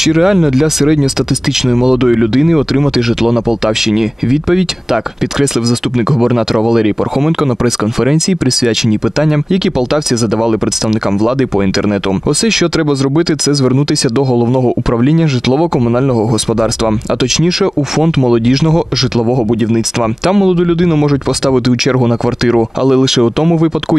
Чи реально для середньостатистичної молодої людини отримати житло на Полтавщині? Відповідь так, підкреслив заступник губернатора Валерій Пархоменко на прес-конференції, присвяченій питанням, які полтавці задавали представникам влади по інтернету. Усе, що треба зробити, це звернутися до головного управління житлово-комунального господарства, а точніше у фонд молодіжного житлового будівництва. Там молоду людину можуть поставити у чергу на квартиру, але лише у тому випадку,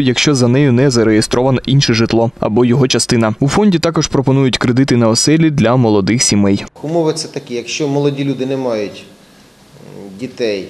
якщо за нею не зареєстровано інше житло або його частина. У фонді також пропонують кредити на оселі для молодих сімей. Умови це такі, якщо молоді люди не мають дітей,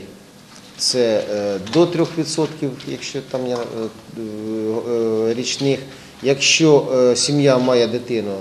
це е, до 3%, якщо там є е, е, річних. Якщо сім'я має дитину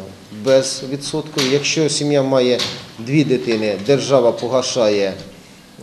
без відсотку, якщо сім'я має дві дитини, держава погашає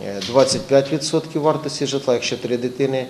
е, 25% вартості житла, якщо три дитини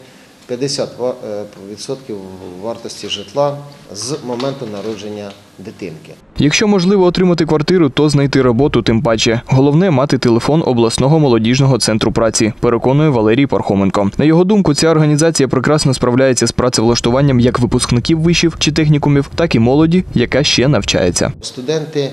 50% е, вартості житла з моменту народження дитинки. Якщо можливо отримати квартиру, то знайти роботу тим паче. Головне мати телефон обласного молодіжного центру праці, переконує Валерій Пархоменко. На його думку, ця організація прекрасно справляється з працевлаштуванням як випускників вишів чи технікумів, так і молоді, яка ще навчається. Студенти,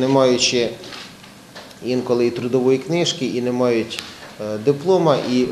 не маючи інколи і трудової книжки, і не мають диплома, і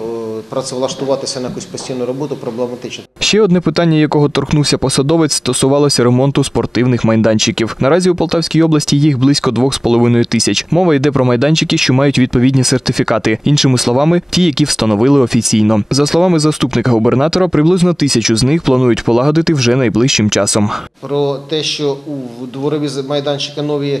працевлаштуватися на якусь постійну роботу проблематично. Ще одне питання, якого торкнувся посадовець, стосувалося ремонту спортивних майданчиків. Наразі у Полтавській області їх близько 2,5 тисяч. Мова йде про майданчики, що мають відповідні сертифікати. Іншими словами, ті, які встановили офіційно. За словами заступника губернатора, приблизно тисячу з них планують полагодити вже найближчим часом. Про те, що у дворові майданчики нові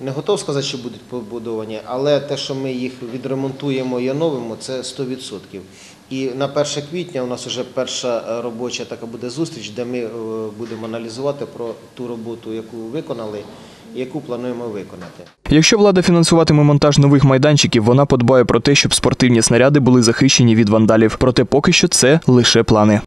не готов сказати, що будуть побудовані, але те, що ми їх відремонтуємо і оновимо, це 100%. І на 1 квітня у нас вже перша е, робоча така буде зустріч, де ми е, будемо аналізувати про ту роботу, яку виконали, яку плануємо виконати. Якщо влада фінансуватиме монтаж нових майданчиків, вона подбає про те, щоб спортивні снаряди були захищені від вандалів. Проте поки що це лише плани.